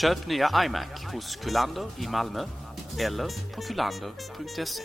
Köp nya iMac hos Kullander i Malmö eller på kullander.se.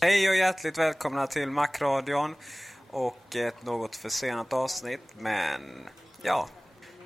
Hej och hjärtligt välkomna till Macradion och ett något försenat avsnitt. Men ja,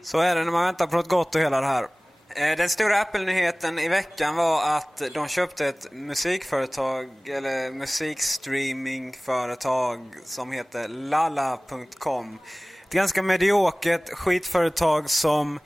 så är det när man väntar på något gott och hela det här. Eh, den stora Apple-nyheten i veckan var att de köpte ett musikföretag, eller musikstreamingföretag som heter lalla.com. Ett ganska mediokert skitföretag som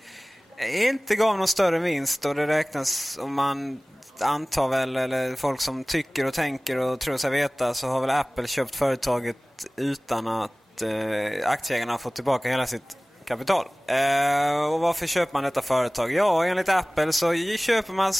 inte gav någon större vinst och det räknas om man antar väl, eller folk som tycker och tänker och tror sig veta så har väl Apple köpt företaget utan att eh, aktieägarna har fått tillbaka hela sitt kapital. Eh, och varför köper man detta företag? Ja, enligt Apple så köper man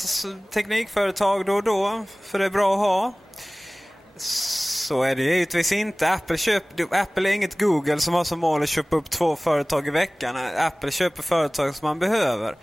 teknikföretag då och då för det är bra att ha. Så är det givetvis inte. Apple, köp, Apple är inget Google som har som mål att köpa upp två företag i veckan. Apple köper företag som man behöver.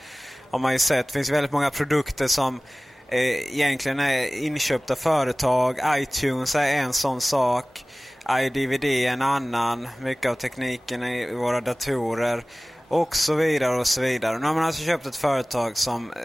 Har man ju sett. Det finns väldigt många produkter som eh, egentligen är inköpta företag. iTunes är en sån sak iDVD är en annan. Mycket av tekniken i våra datorer. Och så vidare och så vidare. Nu har man alltså köpt ett företag som eh,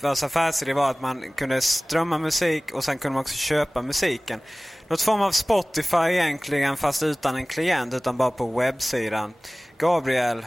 vars affärsidé var att man kunde strömma musik och sen kunde man också köpa musiken. Något form av Spotify egentligen fast utan en klient utan bara på webbsidan. Gabriel,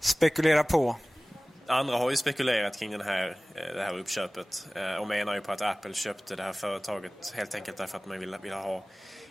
spekulera på. Andra har ju spekulerat kring den här, eh, det här uppköpet eh, och menar ju på att Apple köpte det här företaget helt enkelt därför att man ville, ville ha,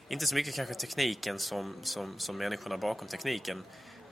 inte så mycket kanske tekniken som, som, som människorna bakom tekniken.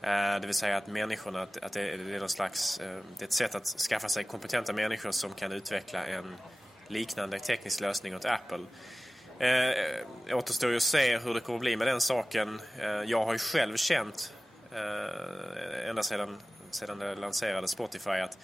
Eh, det vill säga att människorna, att det, är någon slags, eh, det är ett sätt att skaffa sig kompetenta människor som kan utveckla en liknande teknisk lösning åt Apple. Eh, återstår ju att se hur det kommer att bli med den saken. Eh, jag har ju själv känt eh, ända sedan, sedan det lanserade Spotify att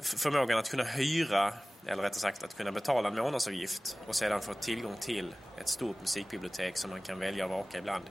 förmågan att kunna hyra, eller rättare sagt att kunna betala en månadsavgift och sedan få tillgång till ett stort musikbibliotek som man kan välja och vaka ibland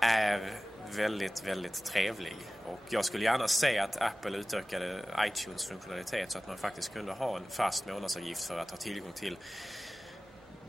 är väldigt, väldigt trevlig. Och jag skulle gärna se att Apple utökade iTunes funktionalitet så att man faktiskt kunde ha en fast månadsavgift för att ha tillgång till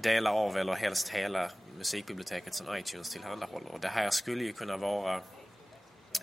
delar av eller helst hela musikbiblioteket som iTunes tillhandahåller. Och det här skulle ju kunna vara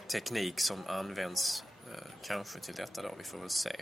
teknik som används eh, kanske till detta då, vi får väl se.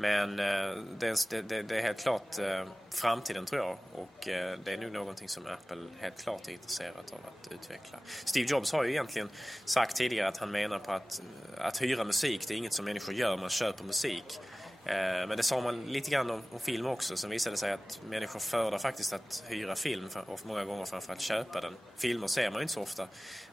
Men eh, det, det, det är helt klart eh, framtiden tror jag och eh, det är nog någonting som Apple helt klart är intresserat av att utveckla. Steve Jobs har ju egentligen sagt tidigare att han menar på att, eh, att hyra musik det är inget som människor gör, man köper musik. Men det sa man lite grann om, om film också. Sen visade det sig att människor föredrar faktiskt att hyra film och många gånger framför att köpa den. Filmer ser man ju inte så ofta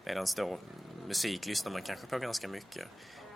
medan då musik lyssnar man kanske på ganska mycket.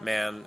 Men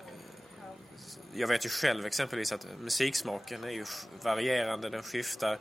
jag vet ju själv exempelvis att musiksmaken är ju varierande, den skiftar.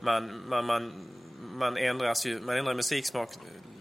Man, man, man, man, ändras ju, man ändrar musiksmak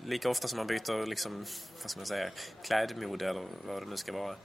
lika ofta som man byter liksom, vad ska man säga, klädmode eller vad det nu ska vara.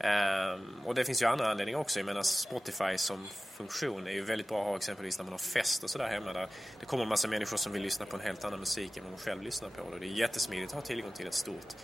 Ehm, och det finns ju andra anledningar också. Jag menar Spotify som funktion är ju väldigt bra att ha exempelvis när man har fest och sådär hemma. Där det kommer en massa människor som vill lyssna på en helt annan musik än vad man själv lyssnar på. Och det är jättesmidigt att ha tillgång till ett stort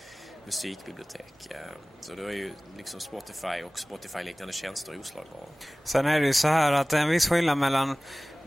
musikbibliotek. Ehm, så då är ju liksom Spotify och Spotify-liknande tjänster oslagbara. Sen är det ju så här att det är en viss skillnad mellan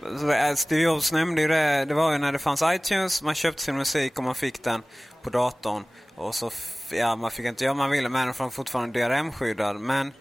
alltså, Steve Jobs nämnde ju det, det var ju när det fanns iTunes, man köpte sin musik och man fick den på datorn. Och så, ja, man fick inte göra vad man ville med den för den fortfarande DRM-skyddad. Men,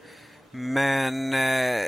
men eh,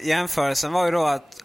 jämförelsen var ju då att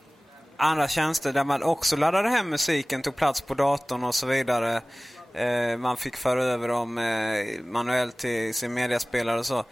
andra tjänster där man också laddade hem musiken tog plats på datorn och så vidare. Eh, man fick föra över dem eh, manuellt till sin mediaspelare och så.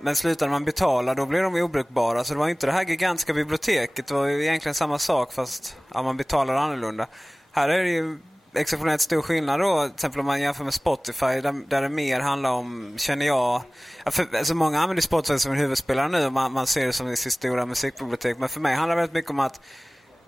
Men slutade man betala då blev de obrukbara. Så det var inte det här gigantiska biblioteket. Det var ju egentligen samma sak fast ja, man betalar annorlunda. Här är det ju exceptionellt stor skillnad då, till exempel om man jämför med Spotify där, där det mer handlar om, känner jag, för, alltså många använder Spotify som en huvudspelare nu och man, man ser det som sitt stora musikbibliotek. Men för mig handlar det väldigt mycket om att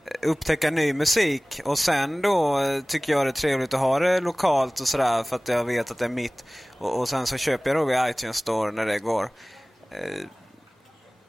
eh, upptäcka ny musik och sen då eh, tycker jag det är trevligt att ha det lokalt och sådär för att jag vet att det är mitt. Och, och sen så köper jag då via iTunes Store när det går. Eh,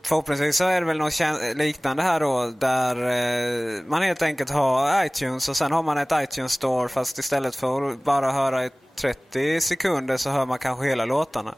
Förhoppningsvis så är det väl något liknande här då där eh, man helt enkelt har iTunes och sen har man ett iTunes Store fast istället för att bara höra i 30 sekunder så hör man kanske hela låtarna.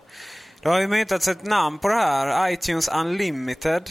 Det har ju myntats ett namn på det här, iTunes Unlimited.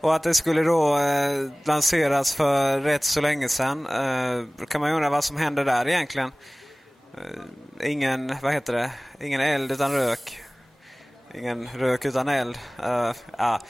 Och att det skulle då eh, lanseras för rätt så länge sedan. Eh, då kan man ju undra vad som händer där egentligen. Eh, ingen, vad heter det, ingen eld utan rök. Ingen rök utan eld. Uh, ja.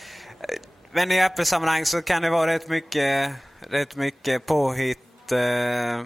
Men i Apple-sammanhang så kan det vara rätt mycket, rätt mycket påhitt uh,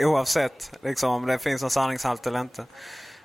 oavsett liksom, om det finns någon sanningshalt eller inte.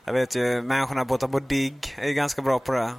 Jag vet ju människorna borta på Digg är ganska bra på det.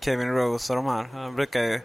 Kevin Rose och de här. de brukar ju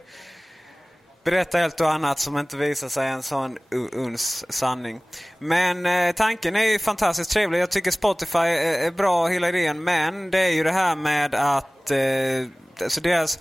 berätta helt och annat som inte visar sig en sån uns sanning. Men eh, tanken är ju fantastiskt trevlig. Jag tycker Spotify är, är, bra, hela idén. Men det är ju det här med att eh, alltså deras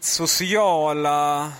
sociala...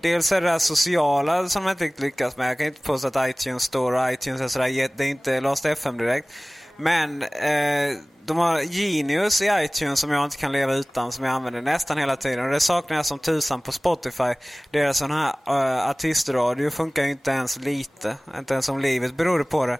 Dels är det där sociala som de inte riktigt lyckas med. Jag kan inte påstå att iTunes Store och iTunes är sådär, det är inte Last FM direkt. Men eh, de har Genius i iTunes som jag inte kan leva utan, som jag använder nästan hela tiden. Och det saknar jag som tusan på Spotify. Deras sån här uh, artistradio funkar ju inte ens lite. Inte ens om livet beror på det.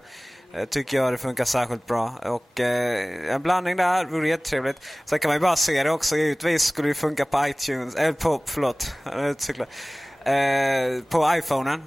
Uh, tycker jag det funkar särskilt bra. Och uh, en blandning där vore jättetrevligt. Sen kan man ju bara se det också. Givetvis skulle det funka på iTunes, eller på, förlåt, uh, på iPhonen.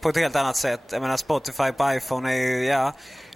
På ett helt annat sätt. Jag menar Spotify på iPhone är ju, ja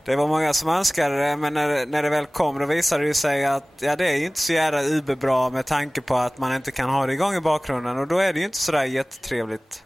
det var många som önskade det, men när, när det väl kom då visade det sig att ja, det är ju inte så jävla UB-bra med tanke på att man inte kan ha det igång i bakgrunden. Och då är det ju inte sådär jättetrevligt.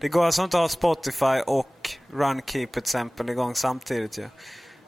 Det går alltså inte att ha Spotify och Runkeep till exempel igång samtidigt ju.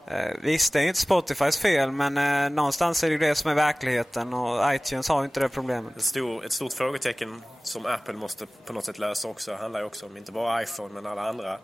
Eh, visst, det är inte Spotifys fel, men eh, någonstans är det ju det som är verkligheten och iTunes har ju inte det problemet. Ett, stor, ett stort frågetecken som Apple måste på något sätt lösa också handlar ju också om inte bara iPhone men alla andra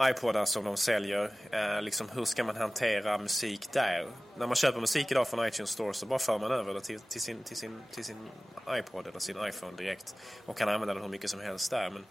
iPodar som de säljer. Eh, liksom, hur ska man hantera musik där? När man köper musik idag från iTunes Store så bara för man över det till, till, sin, till, sin, till sin iPod eller sin iPhone direkt och kan använda den hur mycket som helst där. Men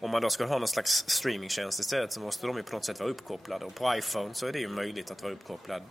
om man då ska ha någon slags streamingtjänst istället så måste de ju på något sätt vara uppkopplade. Och på iPhone så är det ju möjligt att vara uppkopplad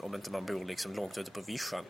om inte man bor liksom långt ute på vischan.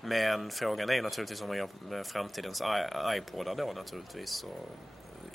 Men frågan är naturligtvis om man gör med framtidens iPodar då naturligtvis. Och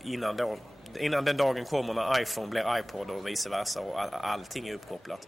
innan, då, innan den dagen kommer när iPhone blir iPod och vice versa och all, allting är uppkopplat.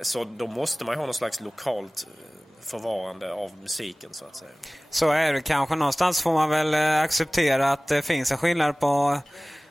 Så då måste man ju ha något slags lokalt eh, förvarande av musiken så att säga. Så är det kanske. Någonstans får man väl eh, acceptera att det finns en skillnad på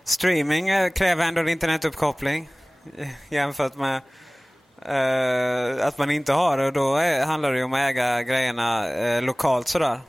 streaming eh, kräver ändå internetuppkoppling jämfört med uh, att man inte har det. Och då är, handlar det ju om att äga grejerna uh, lokalt sådär.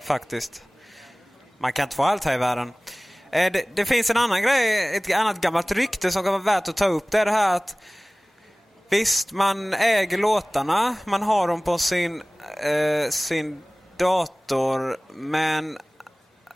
Faktiskt. Man kan inte få allt här i världen. Eh, det, det, finns en annan grej, ett annat gammalt rykte som kan vara värt att ta upp. Det är det här att visst, man äger låtarna, man har dem på sin, eh, sin dator, men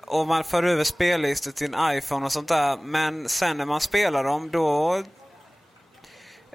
och man för över spellistor till en iPhone och sånt där. Men sen när man spelar dem då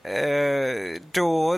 eh, då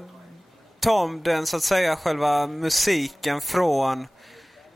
tar den så att säga själva musiken från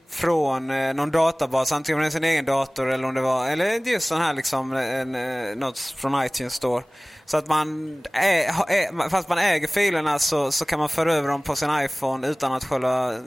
från eh, någon databas, antingen från sin egen dator eller om det var, eller just sån här liksom, en, eh, något från iTunes Store. Så att man, är, fast man äger filerna så, så kan man föra över dem på sin iPhone utan att själva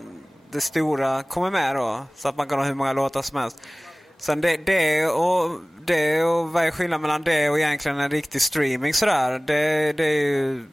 det stora kommer med då. Så att man kan ha hur många låtar som helst. Sen det, det, och, det och vad är skillnaden mellan det och egentligen en riktig streaming sådär? Det, det är ju,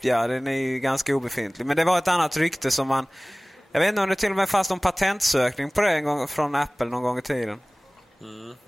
ja den är ju ganska obefintlig. Men det var ett annat rykte som man, jag vet inte om det till och med fanns någon patentsökning på det en gång, från Apple någon gång i tiden.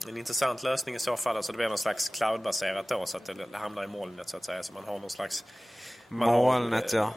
En intressant lösning i så fall. Alltså det blir någon slags cloudbaserat då så att det hamnar i molnet så att säga. Så man har någon slags... man har, Molnet eh, ja.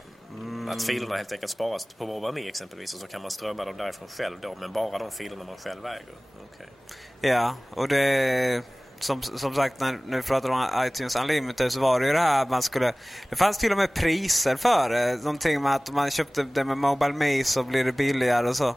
Att filerna helt enkelt sparas på MobileMe exempelvis och så kan man strömma dem därifrån själv då. Men bara de filerna man själv äger. Okej. Ja, och det... Som, som sagt, när, när vi pratade om iTunes Unlimited så var det ju det här man skulle... Det fanns till och med priser för det. Någonting med att om man köpte det med Mobile Me så blir det billigare och så.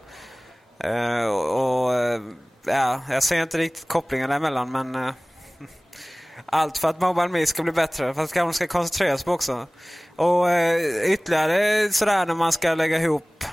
Uh, och, uh, ja, jag ser inte riktigt kopplingen däremellan men... Uh, allt för att Mobile Me ska bli bättre. Fast kanske de ska koncentrera sig på också. Och eh, ytterligare sådär när man ska lägga ihop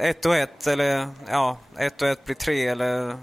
ett och ett eller ja, ett och ett blir tre eller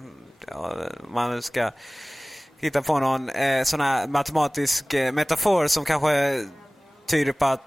ja, man ska hitta på någon eh, sån här matematisk eh, metafor som kanske tyder på att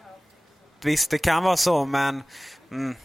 visst det kan vara så men mm,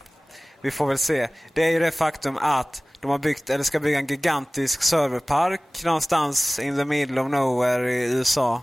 vi får väl se. Det är ju det faktum att de har byggt, eller ska bygga en gigantisk serverpark någonstans in the middle of nowhere i USA.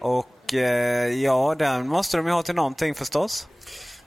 Och eh, ja, den måste de ju ha till någonting förstås.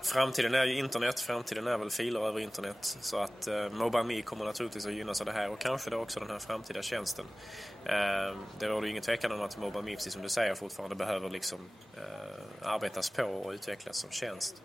Framtiden är ju internet, framtiden är väl filer över internet. Så att eh, MobileMe kommer naturligtvis att gynnas av det här och kanske då också den här framtida tjänsten. Eh, det råder ju ingen tvekan om att MobileMe, precis som du säger, fortfarande behöver liksom eh, arbetas på och utvecklas som tjänst.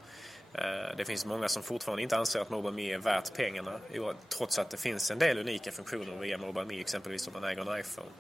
Eh, det finns många som fortfarande inte anser att MobileMe är värt pengarna. Trots att det finns en del unika funktioner via MobileMe, exempelvis om man äger en iPhone.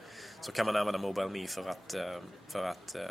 Så kan man använda MobileMe för att, eh, för att eh,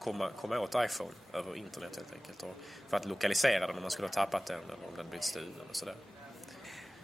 komma, komma åt iPhone över internet helt enkelt. Och för att lokalisera den om man skulle ha tappat den eller om den blivit stulen och sådär.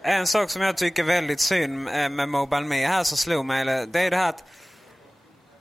En sak som jag tycker är väldigt synd eh, med Mobile Me här som slog mig, det är det här att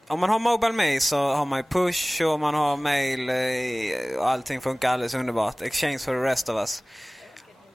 om man har Mobile Me så har man ju push och man har mail eh, och allting funkar alldeles underbart. Exchange for the rest of us.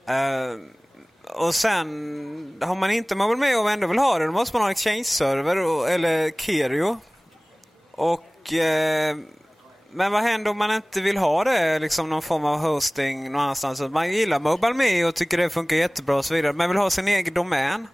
Eh, och sen har man inte Mobile Me och ändå vill ha det, då måste man ha Exchange-server eller Kerio. Och men vad händer om man inte vill ha det, liksom någon form av hosting någon annanstans? Man gillar Mobile Me och tycker det funkar jättebra och så vidare, men vill ha sin egen domän.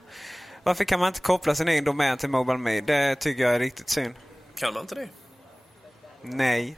Varför kan man inte koppla sin egen domän till Mobile Me? Det tycker jag är riktigt synd. Kan man inte det? Nej.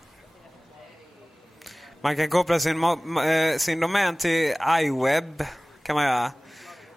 Man kan koppla sin, eh, sin domän till iWeb. kan man göra.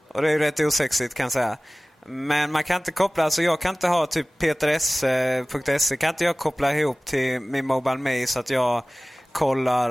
Och det är ju rätt osexigt kan jag säga. Men man kan inte koppla, alltså jag kan inte ha typ peterse.se kan inte jag koppla ihop till min Mobile Me så att jag kollar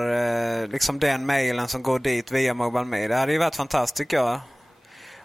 eh, liksom den mailen som går dit via Mobile Me. Det hade ju varit fantastiskt tycker jag.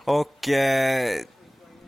Och eh,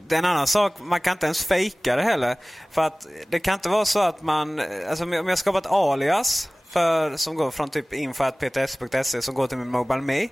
det är en annan sak, man kan inte ens fejka det heller. För att det kan inte vara så att man, eh, alltså om jag om jag skapar ett alias för, som går från typ info.pts.se som går till min Mobile Me.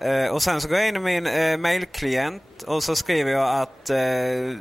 Eh, och sen så går jag in i min eh, mailklient och så skriver jag att eh,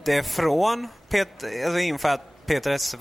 det är från pet, alltså info.pts.se.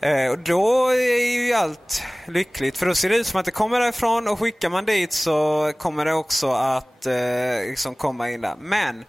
Eh, och då är ju allt lyckligt för då ser det ut som att det kommer därifrån och skickar man dit så kommer det också att eh, liksom komma in där. Men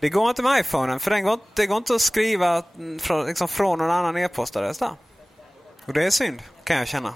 det går inte med iPhonen för den går, det går inte att skriva från, liksom från någon annan e-postadress där. Och det är synd kan jag känna.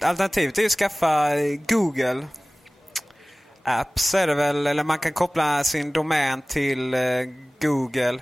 Alternativet är ju att skaffa Google Apps är det väl, eller man kan koppla sin domän till eh, Google.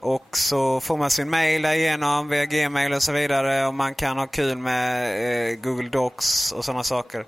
Och så får man sin mail därigenom via Gmail och så vidare. Och man kan ha kul med eh, Google Docs och sådana saker.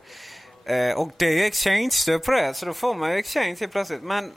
Eh, och det är ju Exchange-stöd på det, så då får man ju Exchange helt plötsligt. Men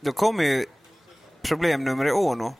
då kommer ju problem nummer i Ono.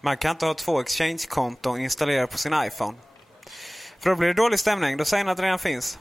Man kan inte ha två Exchange-konton installerade på sin iPhone. För då blir det dålig stämning. Då säger den att det redan finns.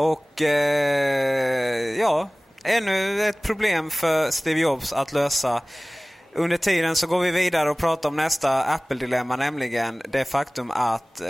Och eh, ja, ännu ett problem för Steve Jobs att lösa. Under tiden så går vi vidare och pratar om nästa Apple-dilemma, nämligen det faktum att eh,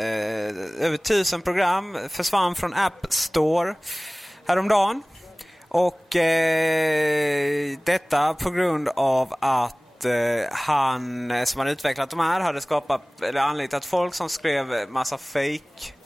över tusen program försvann från App Store häromdagen. Och eh, detta på grund av att eh, han som hade utvecklat de här hade skapat, eller anlitat folk som skrev massa fake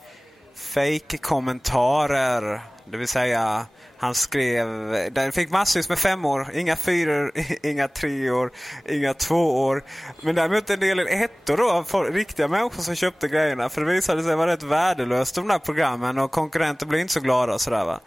fake kommentarer Det vill säga, han skrev... Den fick massvis med femmor. Inga fyror, inga treor, inga tvåor. Men däremot en del ettor då av riktiga människor som köpte grejerna. För det visade sig vara rätt värdelöst de där programmen och konkurrenter blev inte så glada och sådär va.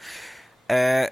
Eh,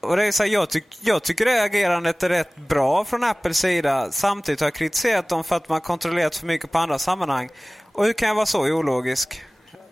och det är så här, jag, tyck, jag tycker det agerandet är rätt bra från Apples sida. Samtidigt har jag kritiserat dem för att man kontrollerat för mycket på andra sammanhang. Och hur kan jag vara så ologisk,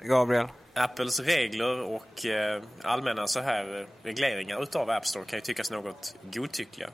Gabriel? Apples regler och eh, allmänna så här eh, regleringar utav App Store kan ju tyckas något godtyckliga.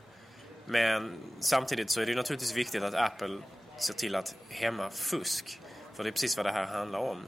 Men samtidigt så är det ju naturligtvis viktigt att Apple ser till att hämma fusk. För det är precis vad det här handlar om.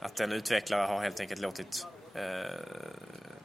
Att en utvecklare har helt enkelt låtit, eh,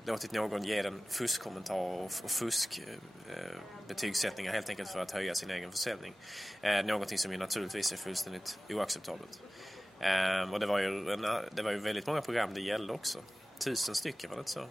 låtit någon ge den fuskkommentarer och, och fuskbetygssättningar eh, helt enkelt för att höja sin egen försäljning. Eh, någonting som ju naturligtvis är fullständigt oacceptabelt. Ehm, och det var, ju en, det var ju väldigt många program det gällde också. Tusen stycken, var det inte så?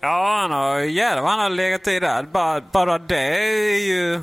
Ja, han har, jävlar vad han har legat i där. Bara, bara det är ju...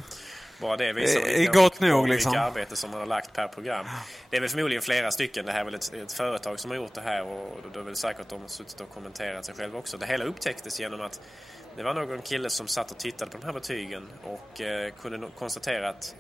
Bara det visar Eh, vilka, gott nog, liksom. arbete som man har lagt per program. Det är väl förmodligen flera stycken. Det här är väl ett, ett företag som har gjort det här och då är väl säkert de har suttit och kommenterat sig själva också. Det hela upptäcktes genom att det var någon kille som satt och tittade på de här betygen och eh, kunde konstatera att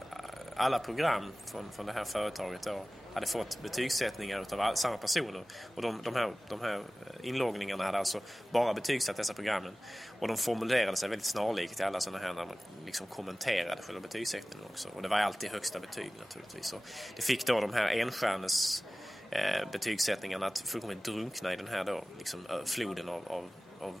alla program från, från det här företaget då hade fått betygssättningar utav samma personer. Och de, de, här, de här eh, inloggningarna hade alltså bara betygsatt dessa programmen. Och de formulerade sig väldigt snarlikt i alla sådana här när man liksom kommenterade själva betygssättningen också. Och det var alltid högsta betyg naturligtvis. Och det fick då de här enstjärnes eh, betygssättningarna att fullkomligt drunkna i den här då, liksom, floden av, av, av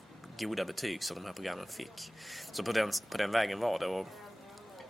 goda betyg som de här programmen fick. Så på den, på den vägen var det. Och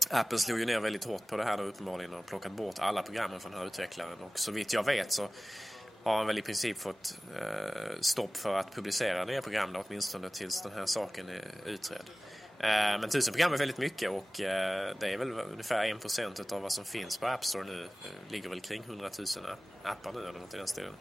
Apple slog ju ner väldigt hårt på det här då uppenbarligen och plockat bort alla programmen från den här utvecklaren. Och så vitt jag vet så har han väl i princip fått eh, stopp för att publicera nya program då, åtminstone tills den här saken är utredd. Eh, men tusen program är väldigt mycket och eh, det är väl ungefär 1% av vad som finns på App Store nu. Eh, ligger väl kring 100 000 appar nu eller något i den stilen.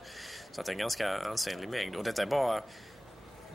Så att det är en ganska ansenlig mängd. Och detta är bara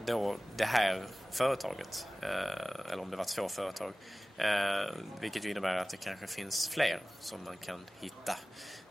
då det här företaget, eh, eller om det var två företag. Eh, vilket ju innebär att det kanske finns fler som man kan hitta.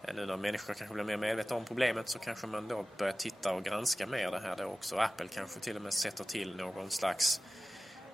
Eh, nu när människor kanske blir mer medvetna om problemet så kanske man då börjar titta och granska mer det här då också. Apple kanske till och med sätter till någon slags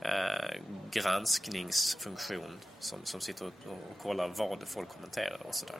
eh, granskningsfunktion som, som sitter och, och kollar vad folk kommenterar och sådär.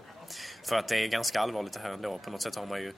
För att det är ganska allvarligt det här ändå. På något sätt har man ju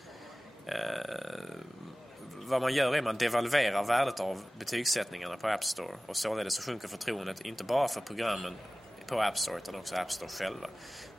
eh, vad man gör är att man devalverar värdet av betygssättningarna på App Store och således så sjunker förtroendet inte bara för programmen på App Store utan också App Store själva,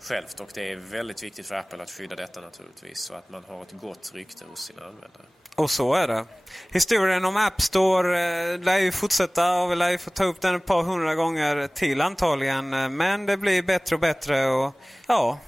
självt. Och det är väldigt viktigt för Apple att skydda detta naturligtvis så att man har ett gott rykte hos sina användare. Och så är det. Historien om App Store eh, lär ju fortsätta och vi lär ju få ta upp den ett par hundra gånger till antagligen. Eh, men det blir bättre och bättre och ja,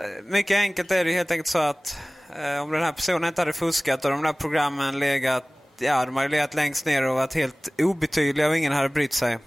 eh, mycket enkelt är det helt enkelt så att Eh, om den här personen inte hade fuskat och de där programmen legat, ja de hade legat längst ner och varit helt obetydliga och ingen hade brytt sig.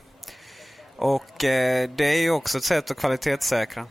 Och eh, det är ju också ett sätt att kvalitetssäkra.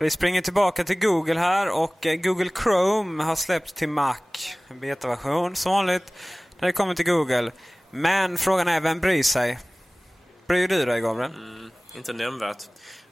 Vi springer tillbaka till Google här och eh, Google Chrome har släppts till Mac. En betaversion som vanligt när det kommer till Google. Men frågan är, vem bryr sig? Bryr du dig Gabriel? Mm, inte nämnvärt.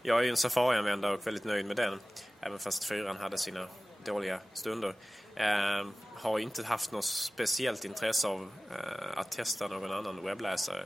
Jag är ju en Safari-användare och väldigt nöjd med den. Även fast fyran hade sina dåliga stunder. Eh, har inte haft något speciellt intresse av eh, att testa någon annan webbläsare.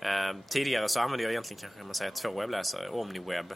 Eh, tidigare så använde jag egentligen kanske kan man säga två webbläsare. OmniWeb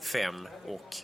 5 och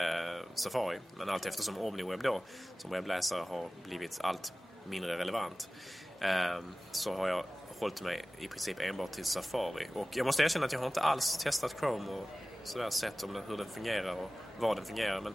eh, Safari. Men allt eftersom OmniWeb då som webbläsare har blivit allt mindre relevant Ehm, så har jag hållit mig i princip enbart till Safari. Och jag måste erkänna att jag har inte alls testat Chrome och sådär sett om den, hur den fungerar och vad den fungerar. Men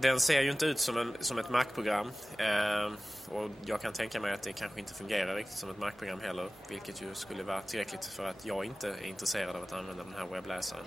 den ser ju inte ut som, en, som ett Mac-program. Eh, och jag kan tänka mig att det kanske inte fungerar riktigt som ett Mac-program heller. Vilket ju skulle vara tillräckligt för att jag inte är intresserad av att använda den här webbläsaren.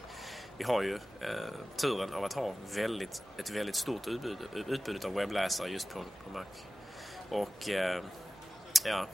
Vi har ju eh, turen av att ha väldigt, ett väldigt stort utbud, utbud av webbläsare just på, på Mac. Och eh, ja,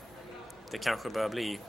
det kanske börjar bli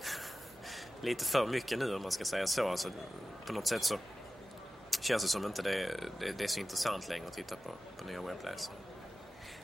lite för mycket nu om man ska säga så. Alltså, på något sätt så känns det som inte det, det, det är så intressant längre att titta på, på nya webbläsare.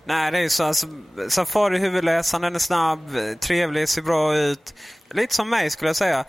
Nej, det är ju så. Alltså, Safari huvudläsaren, den är snabb, trevlig, ser bra ut. Lite som mig skulle jag säga.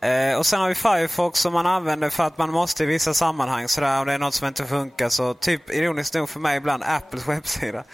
Eh, och sen har vi Firefox som man använder för att man måste i vissa sammanhang. Sådär, om det är något som inte funkar så, typ ironiskt nog för mig ibland, Apples webbsida.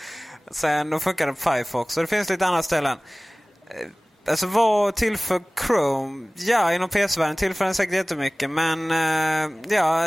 Sen då funkar det på Firefox. Och det finns lite andra ställen. Eh, alltså vad tillför Chrome? Ja, inom PC-världen tillför den säkert jättemycket. Men eh, ja,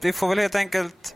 vi får väl helt enkelt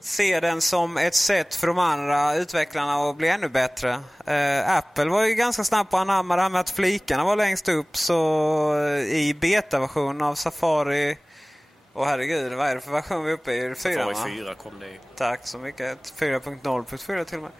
se den som ett sätt för de andra utvecklarna att bli ännu bättre. Eh, Apple var ju ganska snabb på att anamma det här med att flikarna var längst upp. Så eh, i beta-versionen av Safari... Åh herregud, vad är det för version vi är uppe i? Fyra, Safari 4 kom det Tack så mycket. 4.0.4 till och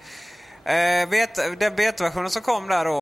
med. Eh, beta, den beta-versionen som kom där då.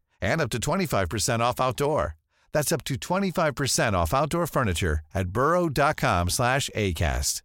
and up to 25% off outdoor. That's up to 25% off outdoor furniture at burrow.com slash ACAST.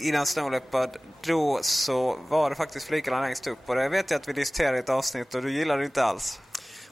Innan Snow Leopard, då så var det faktiskt flikarna längst upp. Och det vet jag att vi diskuterade i ett avsnitt och du gillade det inte alls.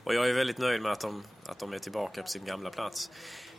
Och jag är väldigt nöjd med att de, att de är tillbaka på sin gamla plats.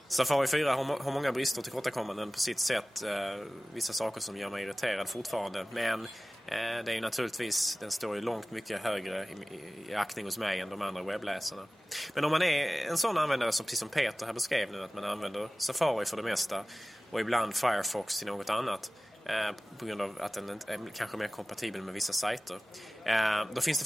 Safari 4 har, har många brister och tillkortakommanden på sitt sätt. Eh, vissa saker som gör mig irriterad fortfarande. Men Eh, det är ju naturligtvis, den står ju långt mycket högre i, i, i aktning hos mig än de andra webbläsarna. Men om man är en sån användare som precis som Peter här beskrev nu, att man använder Safari för det mesta och ibland Firefox till något annat eh, på grund av att den är kanske mer kompatibel med vissa sajter. Eh, då finns det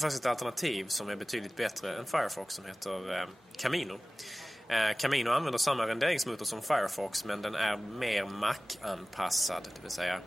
faktiskt ett alternativ som är betydligt bättre än Firefox som heter eh, Camino. Eh, Camino använder samma renderingsmotor som Firefox men den är mer Mac-anpassad. Det vill säga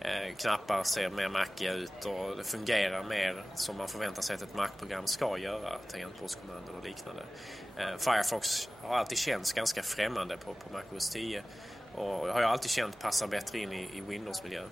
Eh, knappar ser mer mackiga ut och det fungerar mer som man förväntar sig att ett Mac-program ska göra. Tangentbordskommandon och liknande. Eh, Firefox har alltid känts ganska främmande på, på Mac OS 10 och har jag alltid känt passar bättre in i, i Windows-miljö.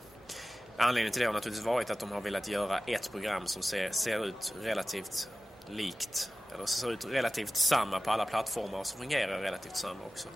Anledningen till det har naturligtvis varit att de har velat göra ett program som ser, ser ut relativt likt eller ser ut relativt samma på alla plattformar och som fungerar relativt samma också.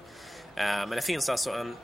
Eh, men det finns alltså en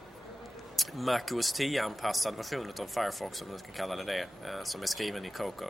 Mac OS 10-anpassad version av Firefox, om man ska kalla det det, eh, som är skriven i Coco.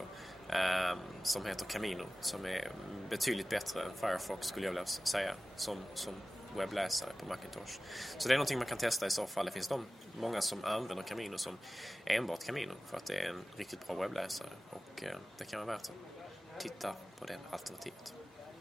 Ehm, som heter Camino, som är betydligt bättre än Firefox skulle jag vilja säga, som, som webbläsare på Macintosh. Så det är någonting man kan testa i så fall. Det finns de, många som använder Camino som enbart Camino för att det är en riktigt bra webbläsare och eh, det kan vara värt att titta på det alternativet.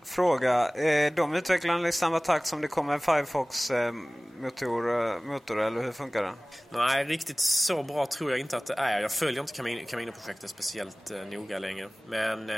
Fråga. Eh, de utvecklar i samma takt som det kommer en Firefox-motor, eh, motor, eller hur funkar det? Nej, riktigt så bra tror jag inte att det är. Jag följer inte Camino-projektet speciellt eh, noga längre. Men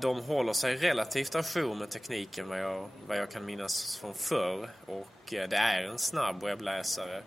de håller sig relativt ajour med tekniken vad jag, vad jag kan minnas från förr. Och det är en snabb webbläsare.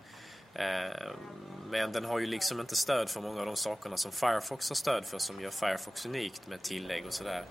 Men den har ju liksom inte stöd för många av de sakerna som Firefox har stöd för som gör Firefox unikt med tillägg och sådär.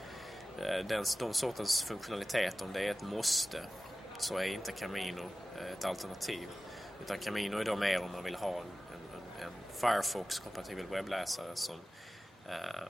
Eh, den, de sortens funktionalitet, om det är ett måste, så är inte Camino eh, ett alternativ. Utan Camino är då mer om man vill ha en, en, en Firefox-kompatibel webbläsare som eh,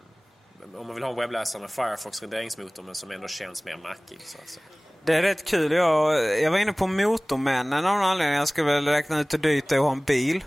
om man vill ha en webbläsare med Firefox renderingsmotor men som ändå känns mer mackig så att säga. Det är rätt kul. Jag, jag var inne på Motormännen av någon anledning. Jag skulle väl räkna ut hur dyrt det är att ha en bil.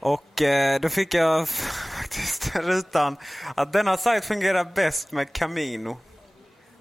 Och eh, då fick jag faktiskt rutan att denna sajt fungerar bäst med Camino.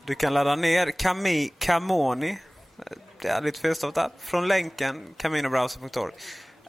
Du kan ladda ner Kami Kamoni, det är lite felstavat där, från länken caminobrowser.org.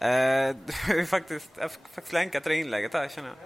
Eh, jag, faktiskt, jag har faktiskt länkat till det inlägget där känner jag.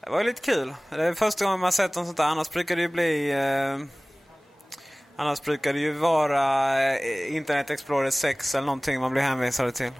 Det var ju lite kul. Det är första gången man sett något sånt där. Annars brukar det ju bli... Eh, annars brukar det ju vara eh, Internet Explorer 6 eller någonting man blir hänvisad till.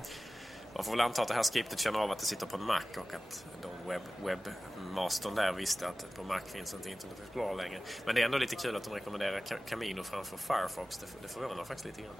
Man får väl anta att det här skriptet känner av att det sitter på en Mac och att de webb, webbmastern där visste att på Mac finns inte Internet Explorer längre. Men det är ändå lite kul att de rekommenderar Camino framför Firefox. Det, det förvånar faktiskt lite grann.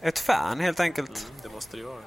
Ett fan helt enkelt. Mm, det måste det ju vara.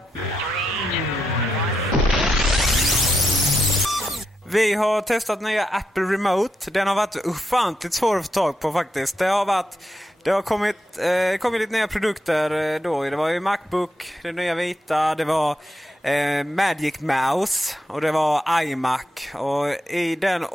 Vi har testat nya Apple Remote. Den har varit ofantligt svår att få tag på faktiskt. Det har varit det har kommit, eh, kommit lite nya produkter eh, då. Det var ju Macbook, det nya vita, det var eh, Magic Mouse och det var iMac. Och i den,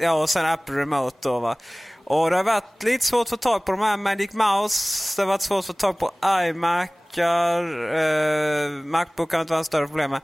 ja och sen Apple Remote då va. Och det har varit lite svårt att få tag på de här Magic Mouse. Det har varit svårt att få tag på iMac. Eh, Macbook har inte varit större problem med.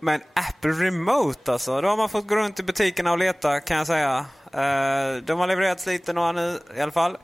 Men Apple Remote alltså. Då har man fått gå runt i butikerna och leta kan jag säga. Eh, de har levererats lite några nu i alla fall.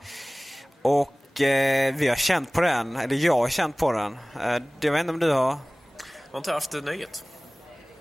Och eh, vi har känt på den, eller jag har känt på den. Eh, jag vet inte om du har? Jag har inte haft nöjet.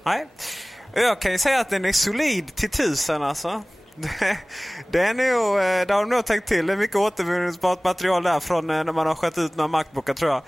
Nej. Jag kan ju säga att den är solid till tusen alltså. Den är nog, eh, där har de nog tänkt till. Det är mycket återvinningsbart material där från eh, när man har skött ut några Macbookar tror jag.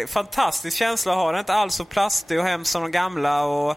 Eh, fantastisk känsla att ha den. Inte alls så plastig och hemsk som de gamla. Och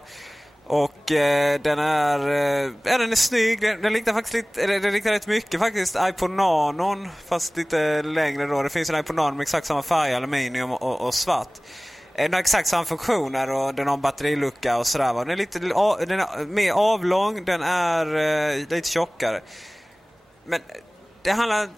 och eh, den är, eh, ja, den är snygg. Den, den liknar faktiskt lite, eller, den liknar rätt mycket faktiskt iPod Nanon. Fast lite längre då. Det finns en iPod Nano med exakt samma färg, aluminium och, och svart. Eh, den har exakt samma funktioner och den har en batterilucka och sådär. Den är lite den är mer avlång, den är eh, lite tjockare. Men det handlar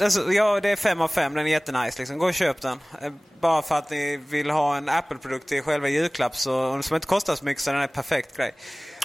Alltså, ja, det är fem av fem. Den är jättenice. Liksom. Gå och köp den. Eh, bara för att ni vill ha en Apple-produkt till själva julklapp så, som inte kostar så mycket så den är en perfekt grej.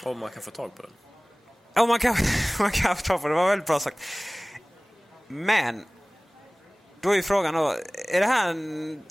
Om man kan få tag på den. Om man kan, man kan få tag på den. Det var väldigt bra sagt. Men, då är frågan då. Är det här en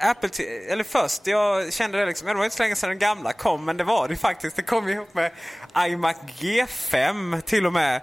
Apple eller först, jag kände det liksom, det var inte så länge sedan den gamla kom, men det var det faktiskt. Det kom ihop med iMac G5 till och med.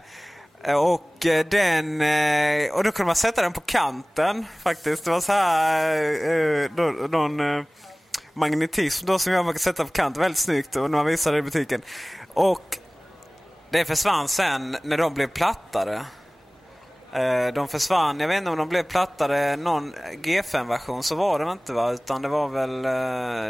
Och eh, den... Eh, och då kunde man sätta den på kanten faktiskt. Det var så här... Eh, någon magnetism då som jag man kan sätta på kanten. Väldigt snyggt och när man visade det i butiken. Och det försvann sen när de blev plattare. De försvann, jag vet inte om de blev plattare någon G5-version så var det inte va? Utan det var väl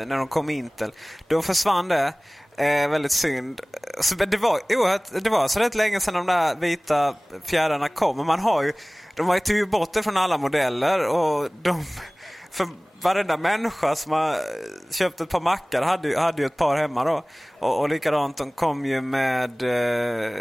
när de kom Intel. Då försvann det. Eh, väldigt synd. Så, det var oerhört, det var så rätt länge sedan de där vita fjädrarna kom. man har ju, de har ju bort det från alla modeller och de, för varenda människa som har köpt ett par mackar hade, ju, hade ju ett par hemma då. Och, och likadant, de kom ju med... Eh,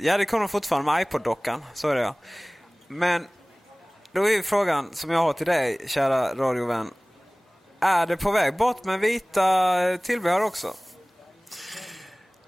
ja, det kommer fortfarande med iPod-dockan. Så är det ja. Men då är ju frågan som jag har till dig, kära radiovän. Är det på väg bort med vita tillbehör också?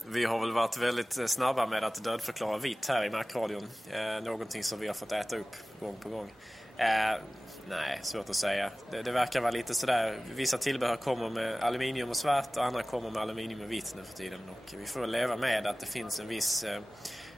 Vi har väl varit väldigt eh, snabba med att dödförklara vitt här i markradion. Eh, någonting som vi har fått äta upp gång på gång. Eh, nej, svårt att säga. Det, det, verkar vara lite sådär. Vissa tillbehör kommer med aluminium och svart och andra kommer med aluminium och vitt nu för tiden. Och vi får leva med att det finns en viss eh,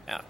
ja,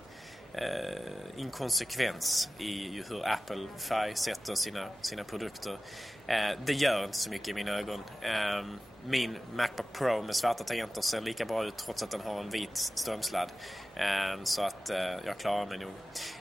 eh, inkonsekvens i hur Apple färgsätter sina, sina produkter. Eh, det gör inte så mycket i mina ögon. Ehm, min Macbook Pro med svarta tangenter ser lika bra ut trots att den har en vit strömsladd. Ehm, så att eh, jag klarar mig nog.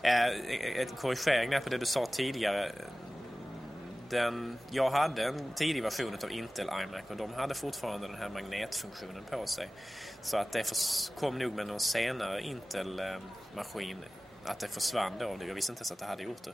Eh, en korrigering där på det du sa tidigare. Den, jag hade en tidig version av Intel iMac och de hade fortfarande den här magnetfunktionen på sig. Så att det kom nog med någon senare Intel-maskin eh, att det försvann då. Jag visste inte ens att det hade gjort det.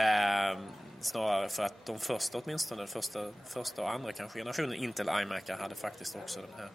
Eh, snarare för att de första åtminstone, första, första och andra kanske generationen Intel iMac hade faktiskt också den här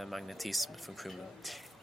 eh, magnetismfunktionen.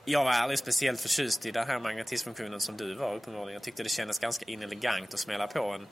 Jag var aldrig speciellt förtjust i den här magnetismfunktionen som du var uppenbarligen. Jag tyckte det kändes ganska inelegant att smälla på en,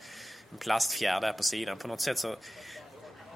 en plastfjärd där på sidan. På något sätt så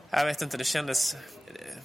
Jag vet inte, det kändes... Eh,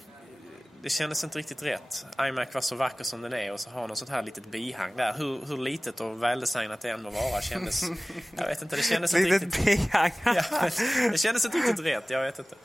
det kändes inte riktigt rätt. iMac var så vacker som den är och så har något sånt här litet bihang där. Hur, hur litet och väldesignat det än må vara kändes... Jag vet inte, det kändes inte riktigt... bihang. Ja, det kändes inte riktigt rätt, jag vet inte.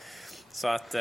Så att eh,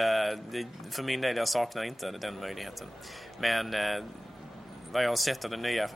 för min del, jag saknar inte den möjligheten. Men eh, vad jag har sett av den nya eh,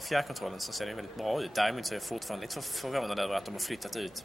fjärrkontrollen så ser den väldigt bra ut. Däremot så är jag fortfarande lite förvånad över att de har flyttat ut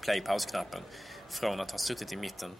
play pause-knappen från att ha suttit i mitten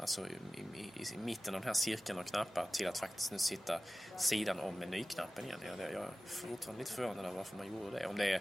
alltså i, i, i, mitten av den här cirkeln av knappar till att faktiskt nu sitta sidan om menyknappen igen. Jag, jag är fortfarande lite förvånad över varför man gjorde det. Om det är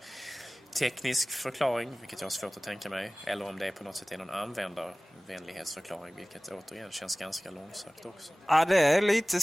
teknisk förklaring, vilket jag har svårt att tänka mig, eller om det är på något sätt är någon användarvänlighetsförklaring, vilket återigen känns ganska långsökt också. Ja, det är lite,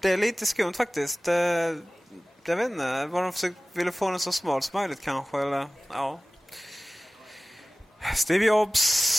det är lite skumt faktiskt. Det, jag vet inte, var de försökt, ville få den så smal som möjligt kanske, eller ja. Steve Jobs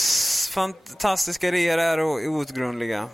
fantastiska idéer är outgrundliga.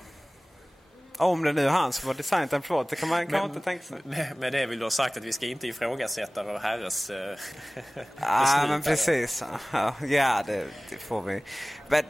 Om det nu är han som har designat den privat, det kan man kanske inte tänka sig. Med, med det vill du ha sagt att vi ska inte ifrågasätta vår herres eh, Ja, men precis. Ja, ja det, det, får vi. Men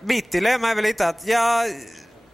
mitt dilemma är väl lite att ja,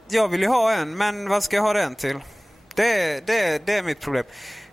jag vill ju ha en, men vad ska jag ha den till? Det, det, det är mitt problem.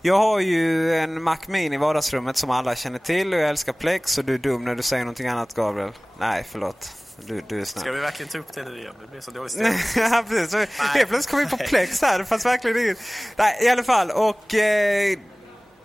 Jag har ju en Mac Mini i vardagsrummet som alla känner till och jag älskar Plex och du är dum när du säger någonting annat Gabriel. Nej, förlåt. Du, du är snäll. Ska vi verkligen ta upp det nu igen? Det blir så dåligt stämning. ja, precis. Helt plötsligt kom vi på Plex här. Det fanns verkligen inget. Nej, i alla fall. Och eh,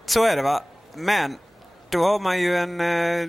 så är det va. Men då har man ju en eh,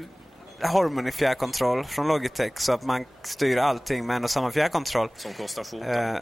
Harmony fjärrkontroll från Logitech så att man styr allting med en och samma fjärrkontroll. Som kostar skjortan. Eh,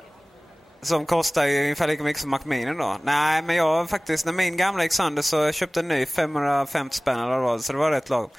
som kostar ju ungefär lika mycket som Mac Mini då. Nej, men jag faktiskt, när min gamla gick sönder så jag köpte en ny 550 spänn eller vad så det var rätt lagom.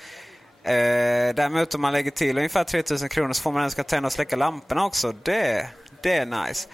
Eh, däremot om man lägger till ungefär 3000 kronor så får man den ska tända och släcka lamporna också. Det, det är nice.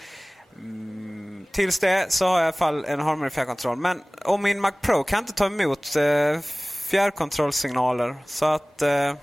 Mm, tills det så har jag i alla fall en Harmony fjärrkontroll. Men om min Mac Pro kan inte ta emot eh, fjärrkontrollsignaler så att eh,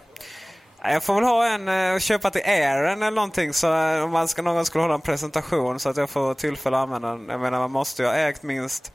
jag får väl ha en eh, och eh, köpa till Airen eller någonting så eh, om man ska, någon skulle hålla en presentation så att jag får tillfälle att använda den. Jag menar man måste ju ha ägt minst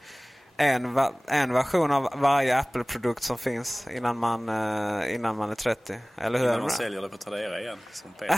en, en version av varje Apple-produkt som finns innan man, uh, innan man är 30. Eller hur innan man säljer det på Tradera igen. Som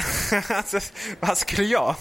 alltså, vad skulle jag?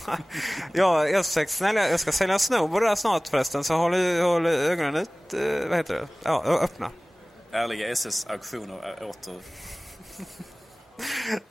ja, jag, ska sälja, jag ska sälja snowboard där snart förresten så håll, håll ögonen ut, uh, vad heter det? Ja, öppna. Ärliga SS-auktioner är åter...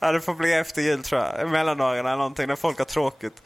ja, det får bli efter jul tror jag. Mellandagarna eller någonting när folk har tråkigt.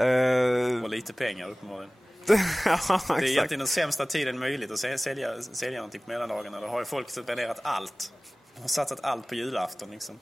Uh... Och lite pengar uppenbarligen. ja, det är egentligen den sämsta tiden möjligt att sälja, sälja någonting på mellandagarna. Då har ju folk spenderat allt. De har satsat allt på julafton liksom.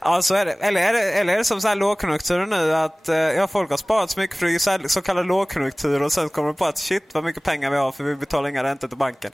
Ja, så är det. Eller är det, eller är det som så här lågkonjunktur nu att eh, ja, folk har sparat så mycket för det är så kallad lågkonjunktur och sen kommer de på att shit vad mycket pengar vi har för vi betalar inga räntor till banken.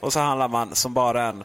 Och så handlar man som bara en.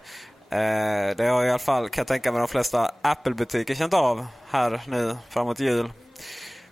Eh, det har i alla fall, kan jag tänka mig, de flesta Apple-butiker känt av här nu framåt jul.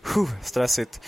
Huh, stressigt.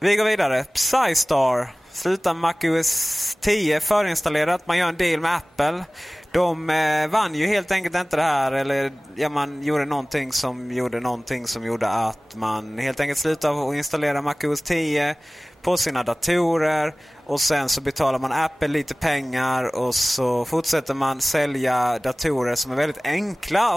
Vi går vidare. Psystar slutar MacOS 10 förinstallerat. Man gör en deal med Apple. De eh, vann ju helt enkelt inte det här. Eller ja, man gjorde någonting som gjorde någonting som gjorde att man helt enkelt slutade att installera MacOS 10 på sina datorer och sen så betalar man Apple lite pengar och så fortsätter man sälja datorer som är väldigt enkla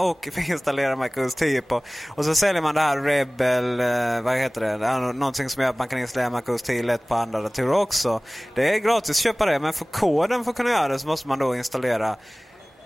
och installera MacOS 10 på. Och så säljer man det här Rebel, eh, vad heter det, någonting som gör att man kan installera MacOS 10 typ lätt på andra datorer också. Det är gratis att köpa det men för koden för att kunna göra det så måste man då installera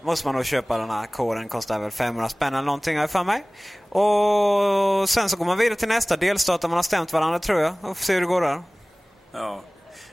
måste man då köpa den här koden. Kostar väl 500 spänn eller någonting har jag för mig. Och sen så går man vidare till nästa delstat där man har stämt varandra tror jag. Och får se hur det går där. Ja,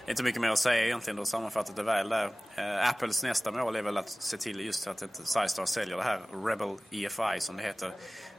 inte mycket mer att säga egentligen. Du har sammanfattat det väl där. Eh, Apples nästa mål är väl att se till just att ett Sizestar säljer det här Rebel EFI som det heter.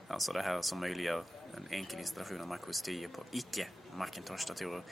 Alltså det här som möjliggör en enkel installation av MacOS 10 på icke Macintosh-datorer.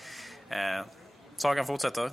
Eh, sagan fortsätter.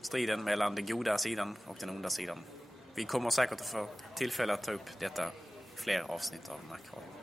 Striden mellan den goda sidan och den onda sidan. Vi kommer säkert att få tillfälle att ta upp detta fler avsnitt av Macradion.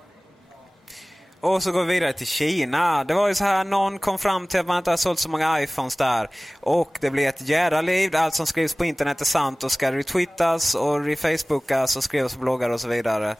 Och så går vi vidare till Kina. Det var ju så här, någon kom fram till att man inte har sålt så många iPhones där. Och det blir ett jädra liv. Allt som skrivs på internet är sant och ska retweetas och refacebookas och skrivas på bloggar och så vidare.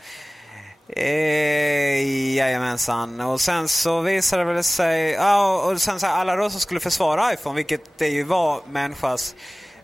Eh, jajamensan. Och sen så visade det väl sig... Ja, och sen så här, alla då som skulle försvara iPhone, vilket det ju var människas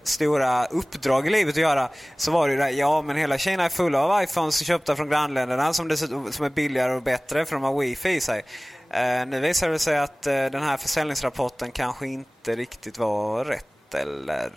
stora uppdrag i livet att göra så var det ju där, ja men hela Kina är fulla av iPhones köpta från grannländerna som, som är billigare och bättre för de har wifi i sig. Eh, nu visar det sig att eh, den här försäljningsrapporten kanske inte riktigt var rätt, eller?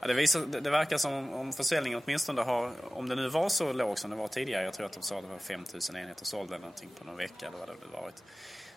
Ja, det, visar, det, det verkar som om, om försäljningen åtminstone har, om det nu var så låg som det var tidigare, jag tror att de sa att det var 5000 enheter sålda eller någonting på någon vecka eller vad det hade varit.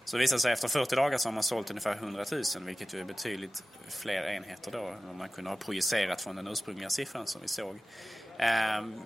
Så det visar sig efter 40 dagar så har man sålt ungefär 100 000 vilket ju är betydligt fler enheter då än vad man kunde ha projicerat från den ursprungliga siffran som vi såg. Ehm,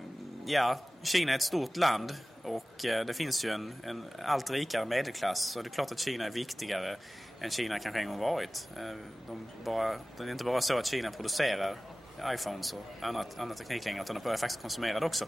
ja, Kina är ett stort land och eh, det finns ju en, en allt rikare medelklass så det är klart att Kina är viktigare än Kina kanske en gång varit. Ehm, de bara, det är inte bara så att Kina producerar iPhones och annat, annat teknik längre utan de börjar faktiskt konsumera det också.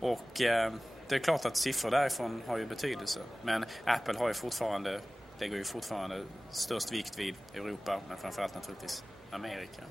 Och eh, det är klart att siffror därifrån har ju betydelse. Men Apple har ju fortfarande, lägger ju fortfarande störst vikt vid Europa men framförallt naturligtvis Amerika.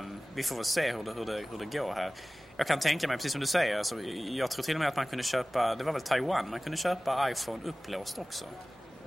Um, vi får väl se hur det, hur, det, hur det går här. Jag kan tänka mig, precis som du säger, alltså, jag tror till och med att man kunde köpa, det var väl Taiwan, man kunde köpa iPhone upplåst också.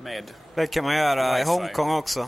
Med Det kan man göra i. Hongkong också.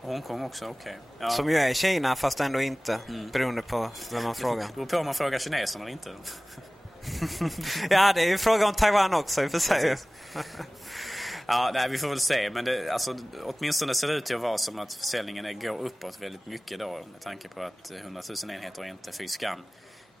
Hongkong också, okej. Ja. Som ju är i Kina fast ändå inte, Mm. beroende på vem man frågar. Det beror på om man frågar kineserna eller inte. ja, det är ju fråga om Taiwan också i och för sig. Ja, nej, vi får väl se. Men det, alltså, åtminstone ser det ut till att vara som att försäljningen är, går uppåt väldigt mycket då med tanke på att 100 000 enheter är inte fy skam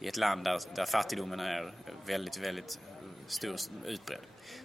i ett land där, där fattigdomen är väldigt, väldigt stor, utbredd.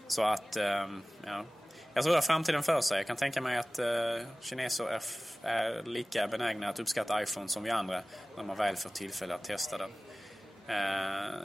Så att, ehm, ja. Jag tror det har framtiden för sig. Jag kan tänka mig att eh, kineser är, är lika benägna att uppskatta iPhone som vi andra när man väl får tillfälle att testa den. Eh,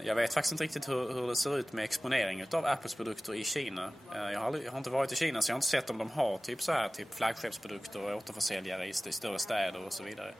jag vet faktiskt inte riktigt hur, hur det ser ut med exponering av Apples produkter i Kina. Eh, jag har, aldrig, jag har inte varit i Kina så jag har inte sett om de har typ så här typ flaggskeppsprodukter och återförsäljare i st- större städer och så vidare.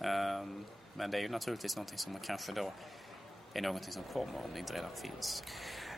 Ehm, men det är ju naturligtvis någonting som kanske då är någonting som kommer om det inte redan finns.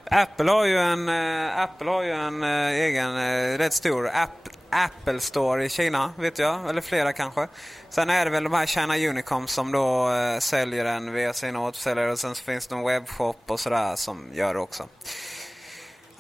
Apple har ju en, eh, Apple har ju en egen rätt stor app, Apple Store i Kina, vet jag. Eller flera kanske. Sen är det väl de här China Unicom som då eh, säljer den via sina återförsäljare. Och sen så finns det en webbshop och sådär som gör det också.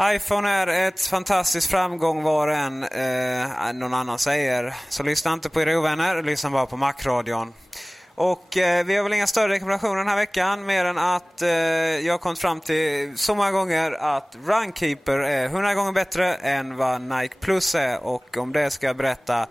iPhone är ett fantastiskt framgång var än eh, någon annan säger. Så lyssna inte på era ovänner, lyssna bara på Macradion. Och eh, vi har väl inga större rekommendationer den här veckan mer än att eh, jag har kommit fram till så många gånger att Runkeeper är 100 gånger bättre än vad Nike Plus är och om det ska jag berätta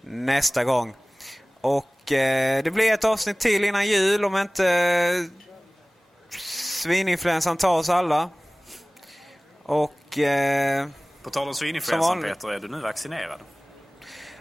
nästa gång. Och eh, det blir ett avsnitt till innan jul om inte eh, svininfluensan tar oss alla. Och... Eh, På tal om svininfluensan. Peter, är du nu vaccinerad?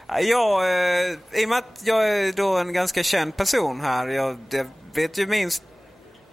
Ja, eh, i och med att jag är då en ganska känd person här. Jag, jag vet ju minst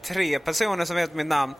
tre personer som vet mitt namn.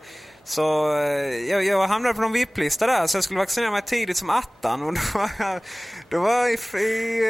Så eh, jag, jag hamnade på någon VIP-lista där så jag skulle vaccinera mig tidigt som attan. Och då var jag, då var jag i,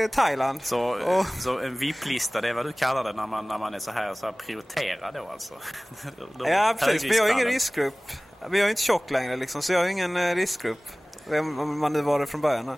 i Thailand. Så, Och- så en VIP-lista, det är vad du kallar det när man, när man är så här, så här prioriterad då alltså? Då- Ja, precis. Men jag är ingen riskgrupp. Men jag är inte tjock längre liksom, så jag är ingen eh, riskgrupp. Om man nu var det från början.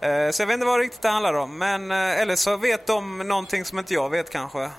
Eh, Så jag vet inte vad riktigt det handlar om. Men, eh, eller så vet de någonting som inte jag vet kanske.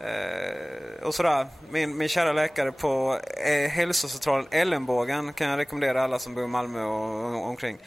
Eh, och sådär. Min, min kära läkare på eh, hälsocentralen Ellenbågen kan jag rekommendera alla som bor i Malmö och, och omkring.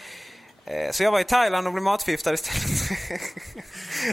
Eh, så jag var i Thailand och blev matförgiftad istället.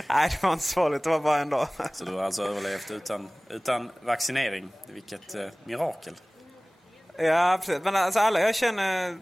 Nej, det var inte så farligt. Det var bara en dag. Så du har alltså överlevt utan, utan vaccinering. Vilket mirakel. Ja, precis. Men alltså alla jag känner...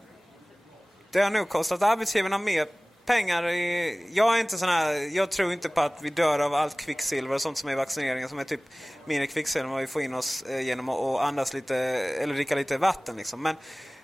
Det har nog kostat arbetsgivarna mer pengar. I, jag är inte sån här... Jag tror inte på att vi dör av allt kvicksilver och sånt som är i vaccineringen som är typ mindre kvicksilver än vad vi får in oss eh, genom att andas lite, eller dricka lite vatten liksom. Men,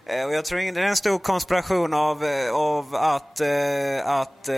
eh, och jag tror inte det är en stor konspiration av, eh, av att, eh, att eh,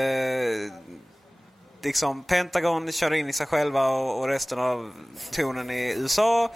liksom Pentagon kör in i sig själva och, och resten av tonen i USA.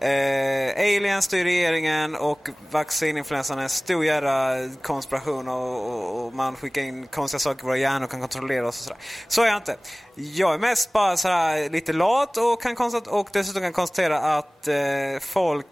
Eh, aliens styr regeringen och vaccininfluensan är en stor jävla konspiration och, och, och man skickar in konstiga saker i våra hjärnor och kan kontrollera oss och sådär. Så är jag inte. Jag är mest bara sådär lite lat och, kan och dessutom kan konstatera att eh, folk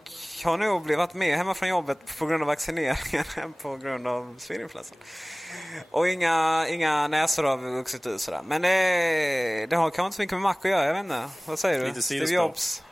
har nog blivit mer hemma från jobbet på grund av vaccineringen än på grund av svininfluensan. Och inga, inga näsor har vuxit ut sådär. Men det, det har kanske inte så mycket med Mac att göra, jag vet inte. Vad säger du? Lite Steve. Jobs.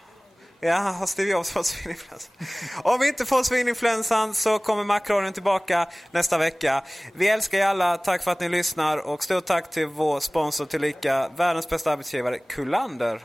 Ja, har Steve Jobs fått svininfluensan? Om vi inte får svininfluensan så kommer Macradion tillbaka nästa vecka. Vi älskar er alla, tack för att ni lyssnar och stort tack till vår sponsor tillika världens bästa arbetsgivare, Kullander.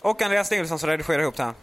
Och Andreas Nilsson som redigerar ihop det här.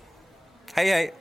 Hej hej!